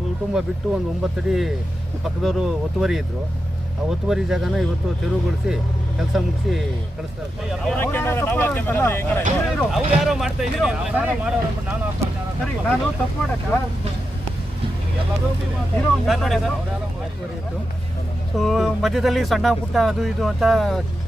ಕುಟುಂಬ ಬಿಟ್ಟು ಒಂದು ಒಂಬತ್ತಡಿ ಪಕ್ಕದವರು ಒತ್ತುವರಿ ಇದ್ರು. ಆ ಒತ್ತುವರಿ ಜಾಗನ ಇವತ್ತು ತೆರವುಗೊಳಿಸಿ ಕೆಲಸ ಮುಗಿಸಿ ಕಳಿಸ್ತಾರೆ ನಾನು ತಪ್ಪು ಮಾಡಕ್ಕ ಸೊ ಮಧ್ಯದಲ್ಲಿ ಸಣ್ಣ ಪುಟ್ಟ ಅದು ಇದು ಅಂತ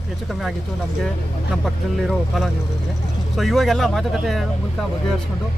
ಹೆಚ್ಚು ಕಮ್ಮಿ ಆಗಿತ್ತು. ನಮಗೆ ನಮ್ಮ ಪಕ್ಕದಲ್ಲಿರೋ ಫಲಾನುಭವಿಗಳಿಗೆ ಸೊ ಇವಾಗೆಲ್ಲ ಮಾತುಕತೆ ಮೂಲಕ ಬಗೆಹರಿಸ್ಕೊಂಡು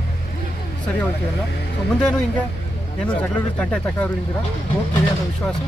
ಸರಿ ಹೋಗ್ತೀವಲ್ಲ? ಸೊ ಮುಂದೇನು ಹಿಂಗೆ ಏನು ಜಗಳಗಳು ತಂಟೆ ತಕರಾರು ಇದ್ದೀರ ಹೋಗ್ತೀವಿ ಅನ್ನೋ ವಿಶ್ವಾಸ?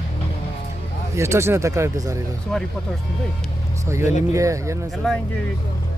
ಎಷ್ಟು ವರ್ಷದಿಂದ ತಕರಾರಿದೆ ಸರ್ ಇದು? ಸುಮಾರು ಇಪ್ಪತ್ತು ವರ್ಷದಿಂದ ಇತ್ತು ಸೊ ಇವಾಗ ನಿಮಗೆ ಏನು ಎಲ್ಲ ಹಿಂಗೆ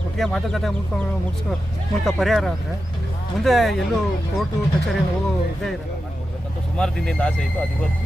ಒಟ್ಟಿಗೆ ಮಾತುಕತೆ ಮೂಲಕ ಮುಗಿಸ್ಕೊ ಮೂಲಕ ಪರಿಹಾರ ಆದರೆ ಮುಂದೆ ಎಲ್ಲೂ ಕೋರ್ಟು ಕಚೇರಿ ಹೋಗೋ ಇದೇ ಇರಲ್ಲ ಅಂತ ಸುಮಾರು ದಿನದಿಂದ ಆಸೆ ಇತ್ತು ಅದು ಇವತ್ತು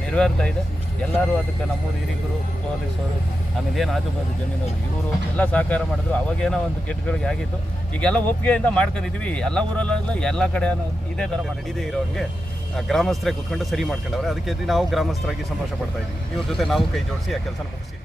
ನೆರವೇರ್ತಾ ಇದೆ. ಎಲ್ಲರೂ ಅದಕ್ಕೆ ನಮ್ಮೂರು ಹಿರಿಯರು ಪೊಲೀಸರು ಆಮೇಲೆ ಏನು ಆಜು ಬಾಜು ಜಮೀನವರು ಇವರು ಎಲ್ಲ ಸಹಕಾರ ಮಾಡಿದ್ರು. ಅವಾಗೇನೋ ಒಂದು ಕೆಟ್ಟಗಳಿಗೆ ಆಗಿತ್ತು. ಈಗೆಲ್ಲ ಒಪ್ಪಿಗೆಯಿಂದ ಮಾಡ್ಕೊಂಡಿದ್ವಿ. ಎಲ್ಲ ಊರಲ್ಲ ಎಲ್ಲ ಕಡೆ ಇದೇ ಥರ ಮಾಡಿ ಇದೇ ಇರೋಂಗೆ ಆ, ಗ್ರಾಮಸ್ಥರೇ ಕುತ್ಕೊಂಡು ಸರಿ ಮಾಡ್ಕೊಂಡವ್ರೆ. ಅದಕ್ಕೆ ನಾವು ಗ್ರಾಮಸ್ಥರಾಗಿ ಸಂತೋಷ ಪಡ್ತಾ ಇದ್ದೀವಿ. ಇವ್ರ ಜೊತೆ ನಾವು ಕೈ ಜೋಡಿಸಿ ಆ ಕೆಲಸ ಮುಗಿಸಿ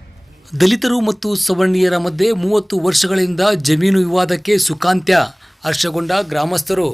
ದಲಿತರು ಮತ್ತು ಸವರ್ಣೀಯರ ಮಧ್ಯೆ ಮೂವತ್ತು ವರ್ಷಗಳಿಂದ ಜಮೀನು ವಿವಾದಕ್ಕೆ ಸುಖಾಂತ್ಯ. ಹರ್ಷಗೊಂಡ ಗ್ರಾಮಸ್ಥರು.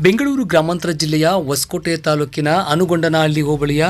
ಬೆಂಗಳೂರು ಗ್ರಾಮಾಂತರ ಜಿಲ್ಲೆಯ ಹೊಸಕೋಟೆ ತಾಲೂಕಿನ ಅನುಗೊಂಡನಹಳ್ಳಿ ಹೋಬಳಿಯ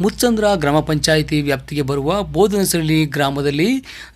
ಮುಚ್ಚಂದ್ರ ಗ್ರಾಮ ಪಂಚಾಯಿತಿ ವ್ಯಾಪ್ತಿಗೆ ಬರುವ ಬೋಧನಸಳ್ಳಿ ಗ್ರಾಮದಲ್ಲಿ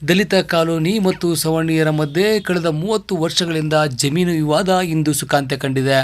ದಲಿತ ಕಾಲೋನಿ ಮತ್ತು ಸವರ್ಣೀಯರ ಮಧ್ಯೆ ಕಳೆದ ಮೂವತ್ತು ವರ್ಷಗಳಿಂದ ಜಮೀನು ವಿವಾದ ಇಂದು ಸುಖಾಂತ್ಯ ಕಂಡಿದೆ.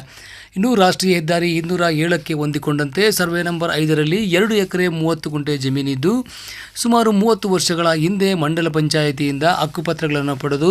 ಇನ್ನು ರಾಷ್ಟ್ರೀಯ ಹೆದ್ದಾರಿ ಇನ್ನೂರ ಏಳಕ್ಕೆ ಹೊಂದಿಕೊಂಡಂತೆ ಸರ್ವೆ ನಂಬರ್ ಐದರಲ್ಲಿ ಎರಡು ಎಕರೆ ಮೂವತ್ತು ಗುಂಟೆ ಜಮೀನಿದ್ದು, ಸುಮಾರು ಮೂವತ್ತು ವರ್ಷಗಳ ಹಿಂದೆ ಮಂಡಲ ಪಂಚಾಯಿತಿಯಿಂದ ಹಕ್ಕುಪತ್ರಗಳನ್ನು ಪಡೆದು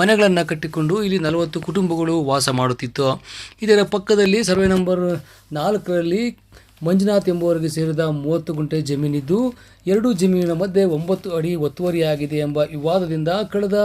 ಮನೆಗಳನ್ನು ಕಟ್ಟಿಕೊಂಡು ಇಲ್ಲಿ ನಲವತ್ತು ಕುಟುಂಬಗಳು ವಾಸ ಮಾಡುತ್ತಿತ್ತು. ಇದರ ಪಕ್ಕದಲ್ಲಿ ಸರ್ವೆ ನಂಬರ್ ನಾಲ್ಕರಲ್ಲಿ ಮಂಜುನಾಥ್ ಎಂಬುವರಿಗೆ ಸೇರಿದ ಮೂವತ್ತು ಗುಂಟೆ ಜಮೀನಿದ್ದು, ಎರಡು ಜಮೀನಿನ ಮಧ್ಯೆ ಒಂಬತ್ತು ಅಡಿ ಒತ್ತುವರಿಯಾಗಿದೆ ಎಂಬ ವಿವಾದದಿಂದ ಕಳೆದ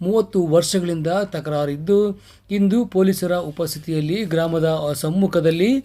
ಮೂವತ್ತು ವರ್ಷಗಳಿಂದ ತಕರಾರಿದ್ದು. ಇಂದು ಪೊಲೀಸರ ಉಪಸ್ಥಿತಿಯಲ್ಲಿ ಗ್ರಾಮದ ಸಮ್ಮುಖದಲ್ಲಿ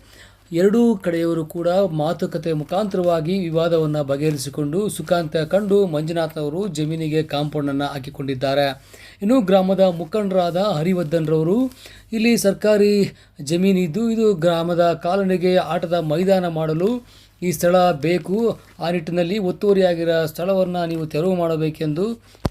ಎರಡೂ ಕಡೆಯವರು ಕೂಡ ಮಾತುಕತೆ ಮುಖಾಂತರವಾಗಿ ವಿವಾದವನ್ನು ಬಗೆಹರಿಸಿಕೊಂಡು ಸುಖಾಂತ ಕಂಡು ಮಂಜುನಾಥ್ ಅವರು ಜಮೀನಿಗೆ ಕಾಂಪೌಂಡನ್ನು ಹಾಕಿಕೊಂಡಿದ್ದಾರೆ. ಇನ್ನು ಗ್ರಾಮದ ಮುಖಂಡರಾದ ಹರಿವರ್ಧನ್ರವರು ಇಲ್ಲಿ ಸರ್ಕಾರಿ ಜಮೀನಿದ್ದು, ಇದು ಗ್ರಾಮದ ಕಾಲನಿಗೆ ಆಟದ ಮೈದಾನ ಮಾಡಲು ಈ ಸ್ಥಳ ಬೇಕು. ಆ ನಿಟ್ಟಿನಲ್ಲಿ ಒತ್ತುವರಿಯಾಗಿರೋ ಸ್ಥಳವನ್ನು ನೀವು ತೆರವು ಮಾಡಬೇಕೆಂದು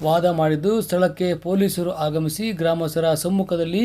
ವಾದ ಮಾಡಿದ್ದು, ಸ್ಥಳಕ್ಕೆ ಪೊಲೀಸರು ಆಗಮಿಸಿ ಗ್ರಾಮಸ್ಥರ ಸಮ್ಮುಖದಲ್ಲಿ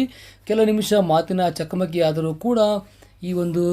ಕೆಲ ನಿಮಿಷ ಮಾತಿನ ಚಕಮಕಿಯಾದರೂ ಕೂಡ ಈ ಒಂದು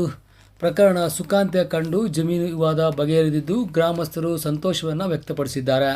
ಪ್ರಕರಣ ಸುಖಾಂತ್ಯ ಕಂಡು ಜಮೀನು ವಿವಾದ ಬಗೆಹರಿದಿದ್ದು ಗ್ರಾಮಸ್ಥರು ಸಂತೋಷವನ್ನು ವ್ಯಕ್ತಪಡಿಸಿದ್ದಾರೆ.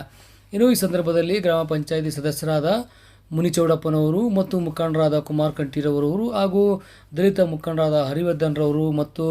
ಇನ್ನು ಈ ಸಂದರ್ಭದಲ್ಲಿ ಗ್ರಾಮ ಪಂಚಾಯಿತಿ ಸದಸ್ಯರಾದ ಮುನಿಚೌಡಪ್ಪನವರು ಮತ್ತು ಮುಖಂಡರಾದ ಕುಮಾರ್ ಕಂಠೀರವರವರು ಹಾಗೂ ದಲಿತ ಮುಖಂಡರಾದ ಹರಿವರ್ಧನ್ರವರು ಮತ್ತು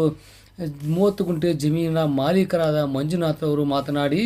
ಮೂವತ್ತು ಗುಂಟೆ ಜಮೀನಿನ ಮಾಲೀಕರಾದ ಮಂಜುನಾಥ್ ಅವರು ಮಾತನಾಡಿ,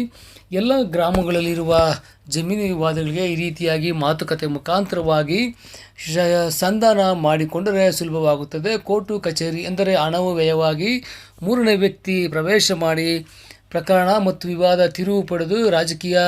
ಎಲ್ಲ ಗ್ರಾಮಗಳಲ್ಲಿರುವ ಜಮೀನು ವಿವಾದಗಳಿಗೆ ಈ ರೀತಿಯಾಗಿ ಮಾತುಕತೆ ಮುಖಾಂತರವಾಗಿ ಸಂಧಾನ ಮಾಡಿಕೊಂಡರೆ ಸುಲಭವಾಗುತ್ತದೆ. ಕೋರ್ಟು, ಕಚೇರಿ ಎಂದರೆ ಹಣವು ವ್ಯಯವಾಗಿ ಮೂರನೇ ವ್ಯಕ್ತಿ ಪ್ರವೇಶ ಮಾಡಿ ಪ್ರಕರಣ ಮತ್ತು ವಿವಾದ ತಿರುವು ಪಡೆದು ರಾಜಕೀಯ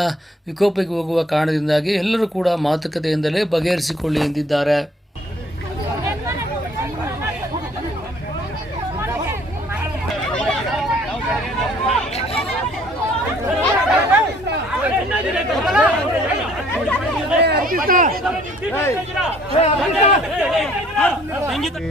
ವಿಕೋಪಕ್ಕೆ ಹೋಗುವ ಕಾರಣದಿಂದಾಗಿ ಎಲ್ಲರೂ ಕೂಡ ಮಾತುಕತೆಯಿಂದಲೇ ಬಗೆಹರಿಸಿಕೊಳ್ಳಿ ಎಂದಿದ್ದಾರೆ.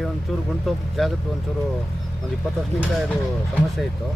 ಒಂಚೂರು ಗುಂಟು ಜಾಗದ್ದು ಒಂಚೂರು ಒಂದು ಇಪ್ಪತ್ತು ವರ್ಷದಿಂದ ಇದು ಸಮಸ್ಯೆ ಇತ್ತು.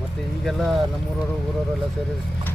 ಮತ್ತು ಈಗೆಲ್ಲ ನಮ್ಮೂರವರು ಊರವರೆಲ್ಲ ಸೇರಿ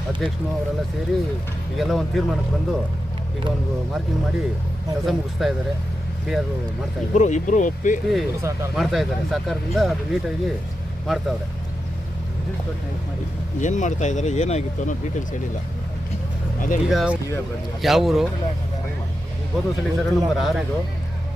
ಅಧ್ಯಕ್ಷನು ಅವರೆಲ್ಲ ಸೇರಿ ಈಗೆಲ್ಲ ಒಂದು ತೀರ್ಮಾನಕ್ಕೆ ಬಂದು ಈಗ ಒಂದು ಮಾರ್ಕಿಂಗ್ ಮಾಡಿ ಕೆಲಸ ಮುಗಿಸ್ತಾ ಇದ್ದಾರೆ. ಕ್ಲಿಯರ್ ಮಾಡ್ತಾ ಇದ್ದಾರೆ. ಇಬ್ಬರು ಒಪ್ಪಿ ಮಾಡ್ತಾ ಇದ್ದಾರೆ. ಸರ್ಕಾರದಿಂದ ಅದು ನೀಟಾಗಿ ಮಾಡ್ತಾವ್ರೆ. ಏನು ಮಾಡ್ತಾ ಇದ್ದಾರೆ? ಏನಾಗಿತ್ತು ಅನ್ನೋ ಡೀಟೇಲ್ಸ್ ಹೇಳಿಲ್ಲ. ಅದೇ ಈಗ ಯಾವ ಊರು? ಗೋಧುಸಲಿ ಸರ್ ನಂಬರ್ ಆರು ಇದು.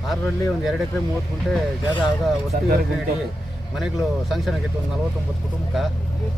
ಆರರಲ್ಲಿ ಒಂದು ಎರಡು ಎಕರೆ ಮೂವತ್ತು ಗುಂಟೆ ಜಾಗ ಆಗ ವಸ್ತು ನೀಡಿ ಮನೆಗಳು ಸ್ಯಾಂಕ್ಷನ್ ಆಗಿತ್ತು. ಒಂದು ನಲವತ್ತೊಂಬತ್ತು ಕುಟುಂಬಕ್ಕೆ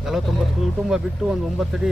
ನಲವತ್ತೊಂಬತ್ತು ಕುಟುಂಬ ಬಿಟ್ಟು ಒಂದು ಒಂಬತ್ತಡಿ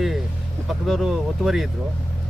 ಪಕ್ಕದವರು ಒತ್ತುವರಿ ಇದ್ದರು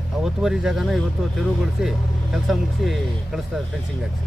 ಆ ಒತ್ತುವರಿ ಜಾಗನ ಇವತ್ತು ತೆರವುಗೊಳಿಸಿ ಕೆಲಸ ಮುಗಿಸಿ ಕಳಿಸ್ತಾರೆ ಫೆನ್ಸಿಂಗ್ ಹಾಕಿಸಿ.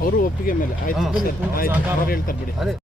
ಅವರು ಒಪ್ಪಿಗೆ ಮೇಲೆ. ಹೇಳ್ತಾರೆ ಅದೇ.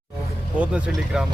ಬೋಧನಸಳ್ಳಿ ಗ್ರಾಮ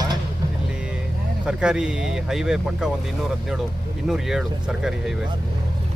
ಇಲ್ಲಿ ಸರ್ಕಾರಿ ಹೈವೇ ಪಕ್ಕ ಒಂದು ಇನ್ನೂರ ಹದಿನೇಳು ಇನ್ನೂರ ಏಳು ಸರ್ಕಾರಿ ಹೈವೇ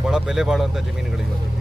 ಭಾಳ ಬೆಲೆ ಬಾಳುವಂಥ ಜಮೀನುಗಳು ಇವತ್ತು. ಇಲ್ಲಿ. ಇಲ್ಲಿ ಒಂದು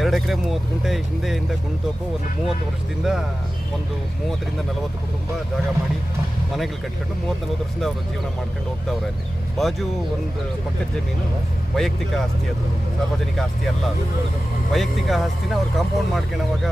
ಎರಡು ಎಕರೆ ಮೂವತ್ತು ಗುಂಟೆ ಹಿಂದೆಯಿಂದ ಗುಂಟೋಪು ಒಂದು ಮೂವತ್ತು ವರ್ಷದಿಂದ ಒಂದು ಮೂವತ್ತರಿಂದ ನಲವತ್ತು ಕುಟುಂಬ ಜಾಗ ಮಾಡಿ ಮನೆಗಳು ಕಟ್ಕೊಂಡು ಮೂವತ್ತು ನಲವತ್ತು ವರ್ಷದಿಂದ ಅವರು ಜೀವನ ಮಾಡ್ಕೊಂಡು ಹೋಗ್ತಾವ್ರೆ ಅಲ್ಲಿ. ಬಾಜು ಒಂದು ಪಕ್ಕದ ಜಮೀನು, ವೈಯಕ್ತಿಕ ಆಸ್ತಿ ಅದು, ಸಾರ್ವಜನಿಕ ಆಸ್ತಿ ಅಲ್ಲ ಅದು. ವೈಯಕ್ತಿಕ ಆಸ್ತಿನ ಅವ್ರು ಕಾಂಪೌಂಡ್ ಮಾಡ್ಕೊಳ್ಳೋವಾಗ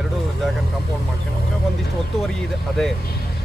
ಎರಡು ಜಾಗ ಕಾಂಪೌಂಡ್ ಮಾಡ್ಕೊಳ್ಳೋವಾಗ ಒಂದಿಷ್ಟು ಒತ್ತುವರಿ ಇದೆ, ಅದೇ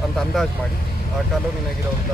ಅಂತ ಅಂದಾಜು ಮಾಡಿ ಆ ಕಾಲೋನಿನಾಗಿರೋಂಥ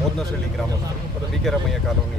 ಮೋದನಶಳ್ಳಿ ಗ್ರಾಮಸ್ಥರು, ಅದು ಬಿ ಕೆ ರಾಮಯ್ಯ ಕಾಲೋನಿ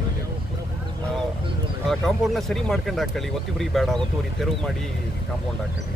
ಆ ಕಾಂಪೌಂಡ್ನ ಸರಿ ಮಾಡ್ಕೊಂಡು ಹಾಕೊಳ್ಳಿ ಒತ್ತುವರಿ ಬೇಡ. ಒತ್ತುವರಿ ತೆರವು ಮಾಡಿ ಕಾಂಪೌಂಡ್ ಹಾಕೊಳ್ಳಿ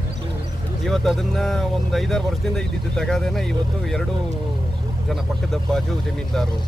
ಇವತ್ತು ಅದನ್ನು ಒಂದು ಐದಾರು ವರ್ಷದಿಂದ ಇದ್ದಿದ್ದು ತಗಾದೇನ ಇವತ್ತು ಎರಡು ಜನ ಪಕ್ಕದ ಬಾಜು ಜಮೀನ್ದಾರರು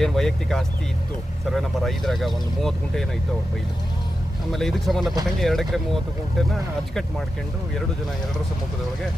ಏನು ವೈಯಕ್ತಿಕ ಆಸ್ತಿ ಇತ್ತು ಸರ್ವೆ ನಂಬರ್ ಐದರಾಗ ಒಂದು ಮೂವತ್ತು ಗುಂಟೆ ಏನೋ ಇತ್ತು ಅವ್ರ ಬೈಲು. ಆಮೇಲೆ ಇದಕ್ಕೆ ಸಂಬಂಧಪಟ್ಟಂಗೆ ಎರಡು ಎಕರೆ ಮೂವತ್ತು ಗುಂಟೆನ ಅಚ್ಚುಕಟ್ಟು ಮಾಡ್ಕೊಂಡು ಎರಡು ಜನ ಎರಡರ ಸಮ್ಮುಖದೊಳಗೆ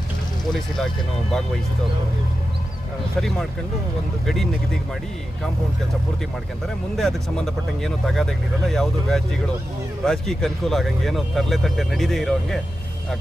ಪೊಲೀಸ್ ಇಲಾಖೆನೂ ಭಾಗವಹಿಸಿದವರು ಆ, ಸರಿ ಮಾಡ್ಕೊಂಡು ಒಂದು ಗಡಿ ನಿಗದಿಗೆ ಮಾಡಿ ಕಾಂಪೌಂಡ್ ಕೆಲಸ ಪೂರ್ತಿ ಮಾಡ್ಕೊಂತಾರೆ. ಮುಂದೆ ಅದಕ್ಕೆ ಸಂಬಂಧಪಟ್ಟಂಗೆ ಏನು ತಗಾದೆಗಳಿರಲ್ಲ, ಯಾವುದು ವ್ಯಾಜ್ಯಗಳು, ರಾಜಕೀಯಕ್ಕೆ ಅನುಕೂಲ ಆಗಂಗೆ ಏನೋ ತರಲೆ ತಟ್ಟೆ ನಡೀದೇ ಇರೋಂಗೆ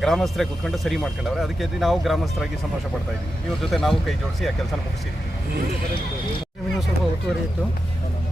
ಗ್ರಾಮಸ್ಥರೇ ಕೂತ್ಕೊಂಡು ಸರಿ ಮಾಡ್ಕೊಂಡವ್ರೆ. ಅದಕ್ಕೆ ನಾವು ಗ್ರಾಮಸ್ಥರಾಗಿ ಸಂತೋಷ ಪಡ್ತಾ ಇದ್ದೀವಿ. ಇವ್ರ ಜೊತೆ ನಾವು ಕೈ ಜೋಡಿಸಿ ಆ ಕೆಲಸ ಇನ್ನೂ ಸ್ವಲ್ಪ ಒತ್ತುವರಿ ಇತ್ತು.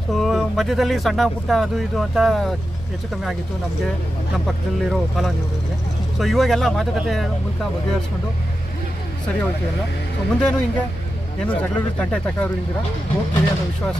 ಸೊ ಮಧ್ಯದಲ್ಲಿ ಸಣ್ಣ ಪುಟ್ಟ ಅದು ಇದು ಅಂತ ಹೆಚ್ಚು ಕಮ್ಮಿ ಆಗಿತ್ತು. ನಮಗೆ, ನಮ್ಮ ಪಕ್ಕದಲ್ಲಿರೋ ಕಾಲೋನಿಗಳಿಗೆ ಸೊ ಇವಾಗೆಲ್ಲ ಮಾತುಕತೆ ಮೂಲಕ ಬಗೆಹರಿಸ್ಕೊಂಡು ಸರಿ ಹೋಗ್ತೀವಲ್ಲ ಸೊ ಮುಂದೇನು ಹಿಂಗೆ? ಏನು ಜಗಳಗಳು ತಂಟೆ ತಕರಾರು ಇದ್ದೀರಾ ಹೋಗ್ತೀರಿ ಅನ್ನೋ ವಿಶ್ವಾಸ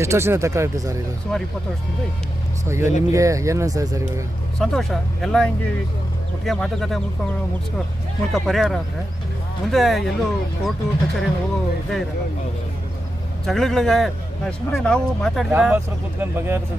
ಎಷ್ಟು ವರ್ಷದಿಂದ ತಕರಾರು ಸರ್ ಇದು? ಸುಮಾರು ಇಪ್ಪತ್ತು ವರ್ಷದಿಂದ ಇತ್ತು. ಸೊ ಇವಾಗ ನಿಮಗೆ ಏನು ಸರ್ ಸರ್ ಇವಾಗ? ಸಂತೋಷ. ಎಲ್ಲ ಹಿಂಗೆ ಒಟ್ಟಿಗೆ ಮಾತುಕತೆ ಮೂಲಕ ಮುಗಿಸ್ಕೊ ಮೂಲಕ ಪರಿಹಾರ ಆದರೆ ಮುಂದೆ ಎಲ್ಲೂ ಕೋರ್ಟು ಕಚೇರಿ ಹೋಗೋ ಇದೇ ಇರಲ್ಲ. ಜಗಳಗಳಿಗೆ ಸುಮ್ಮನೆ ನಾವು ಮಾತಾಡಿದ್ರೆ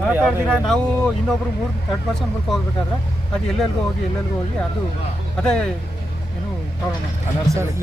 ಮಾತಾಡ್ದಿರ ನಾವು ಇನ್ನೊಬ್ರು ಮೂರು ಥರ್ಡ್ ಪರ್ಸನ್ ಮೂಲಕ ಹೋಗ್ಬೇಕಾದ್ರೆ ಅದು ಎಲ್ಲೆಲ್ಗೂ ಹೋಗಿ ಎಲ್ಲೆಲ್ಗೂ ಹೋಗಿ ಅದು ಅದೇ ಪ್ರಾಬ್ಲಮ್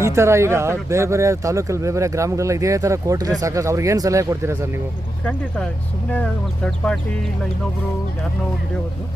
ಈ ಥರ ಈಗ ಬೇರೆ ಬೇರೆ ತಾಲೂಕಲ್ಲಿ ಬೇರೆ ಬೇರೆ ಗ್ರಾಮಗಳೆಲ್ಲ ಇದೇ ಥರ ಕೋರ್ಟ್ಗೆ ಸಾಕಷ್ಟು ಅವ್ರಿಗೆ ಏನು ಸಲಹೆ ಕೊಡ್ತೀರಾ ಸರ್ ನೀವು? ಖಂಡಿತ ಸುಮ್ಮನೆ ಒಂದು ಥರ್ಡ್ ಪಾರ್ಟಿ ಇಲ್ಲ ಇನ್ನೊಬ್ರು ಯಾರನ್ನೋ ಹಿಡಿಯೋದು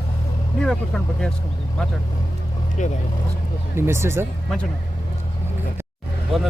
ನೀವೇ ಕೂತ್ಕೊಂಡು ಬಗೆಹರಿಸ್ಕೊಂಡು ಮಾತಾಡ್ತೀವಿ ನಿಮ್ಮ ಹೆಸರು ಸರ್? ಮಂಜುನಾಥ್.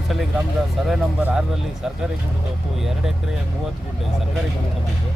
ಸಲ್ಲಿ ಗ್ರಾಮದ ಸರ್ವೆ ನಂಬರ್ ಆರರಲ್ಲಿ ಸರ್ಕಾರಿ ಗುಂಡು ತಪ್ಪು ಎರಡು ಎಕರೆ ಮೂವತ್ತು ಗುಂಟೆ ಸರ್ಕಾರಿ ಗುಂಡು ತಪ್ಪಿತ್ತು.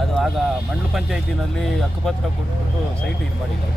ಅದು ಆಗ ಮಂಡಲ ಪಂಚಾಯತಿನಲ್ಲಿ ಹಕ್ಕುಪತ್ರ ಕೊಟ್ಬಿಟ್ಟು ಸೈಟ್ ಇದು ಮಾಡಿದ್ದಾರೆ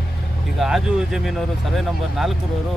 ಈಗ ಆಜು ಜಮೀನವರು ಸರ್ವೆ ನಂಬರ್ ನಾಲ್ಕರವರು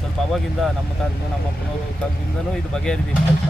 ಸ್ವಲ್ಪ ಅವಾಗಿಂದ ನಮ್ಮ ಕಾಲದಿಂದ ನಮ್ಮ ಅಪ್ಪನವರು ಕಾಲದಿಂದನೂ ಇದು ಬಗೆಹರಿದಿತ್ತು ಕೆಲಸ.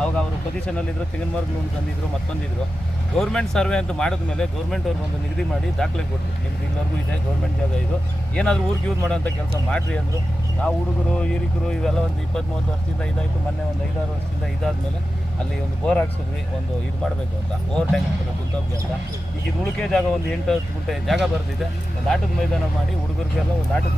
ಅವಾಗ ಅವರು ಪೊಸಿಷನಲ್ಲಿದ್ದರು ಲೋನ್ ತಂದಿದ್ರು ಮತ್ತೊಂದಿದ್ರು ಗೌರ್ಮೆಂಟ್ ಸರ್ವೆ ಅಂತ ಮಾಡಿದ ಮೇಲೆ ಗೌರ್ಮೆಂಟ್ ಅವ್ರು ಒಂದು ನಿಗದಿ ಮಾಡಿ ದಾಖಲೆ ಕೊಟ್ಟರು ನಿಮ್ದು ಇಲ್ಲವರೆಗೂ ಇದೆ, ಗೌರ್ಮೆಂಟ್ ಜಾಗ ಇದು. ಏನಾದರೂ ಊರಿಗೆ ಯೂಸ್ ಮಾಡೋಂಥ ಕೆಲಸ ಮಾಡಿರಿ ಅಂದರು. ನಾವು ಹುಡುಗರು, ಹಿರಿಕರು ಇವೆಲ್ಲ ಒಂದು ಇಪ್ಪತ್ತ್ ಮೂವತ್ತು ವರ್ಷದಿಂದ ಇದಾಯಿತು, ಮೊನ್ನೆ ಒಂದು ಐದಾರು ವರ್ಷದಿಂದ ಇದಾದಮೇಲೆ ಅಲ್ಲಿ ಒಂದು ಬೋರ್ ಹಾಕ್ಸಿದ್ವಿ, ಒಂದು ಇದು ಮಾಡಬೇಕು ಅಂತ ಓವರ್ ಟ್ಯಾಂಕ್ ಗುಂತೋಬ್ಗೆ ಅಂತ. ಈಗ ಇದು ಉಳಿಕೆ ಜಾಗ ಒಂದು ಎಂಟು ಹತ್ತು ಗುಂಟೆ ಜಾಗ ಬರ್ತಿದೆ ಒಂದು ಆಟದ ಮೈದಾನ ಮಾಡಿ ಹುಡುಗರಿಗೆಲ್ಲ ಒಂದು ಆಟದ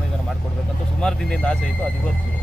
ಮೈದಾನ ಮಾಡಿಕೊಡ್ಬೇಕಂತ ಸುಮಾರು ದಿನದಿಂದ ಆಸೆ ಇತ್ತು, ಅದು ಇವತ್ತು.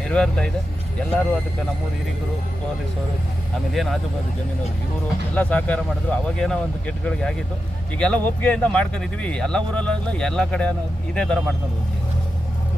ನೆರವೇರ್ತಾ ಇದೆ. ಎಲ್ಲರೂ ಅದಕ್ಕೆ ನಮ್ಮೂರು ಹಿರಿಗರು ಪೊಲೀಸರು ಆಮೇಲೆ ಏನು ಆಜುಬಾಜು ಜಮೀನವರು ಇವರು ಎಲ್ಲ ಸಹಕಾರ ಮಾಡಿದ್ರು. ಅವಾಗೇನೋ ಒಂದು ಕೆಟ್ಟಗಳಿಗೆ ಆಗಿತ್ತು. ಈಗೆಲ್ಲ ಒಪ್ಪಿಗೆಯಿಂದ ಮಾಡ್ಕೊಂಡಿದ್ವಿ. ಎಲ್ಲ ಊರಲ್ಲ ಎಲ್ಲ ಕಡೆ ಇದೇ ಥರ ಮಾಡ್ಕೊಂಡು ಹೋಗ್ತೀವಿ.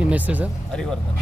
ನಿಮ್ಮ ಹೆಸರು ಸರ್? ಹರಿವರ್ಧನ್.